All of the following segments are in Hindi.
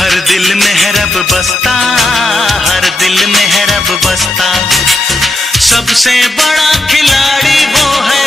हर दिल में है रब बसता, हर दिल में है रब बसता। सबसे बड़ा खिलाड़ी वो है,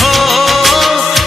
हो,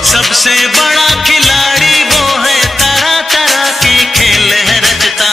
सबसे बड़ा खिलाड़ी वो है। तरह तरह के खेल है रचता।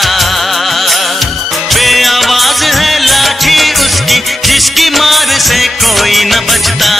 बे आवाज़ है लाठी उसकी, जिसकी मार से कोई न बचता।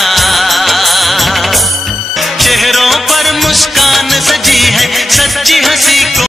चेहरों पर मुस्कान सजी है, सच्ची हँसी को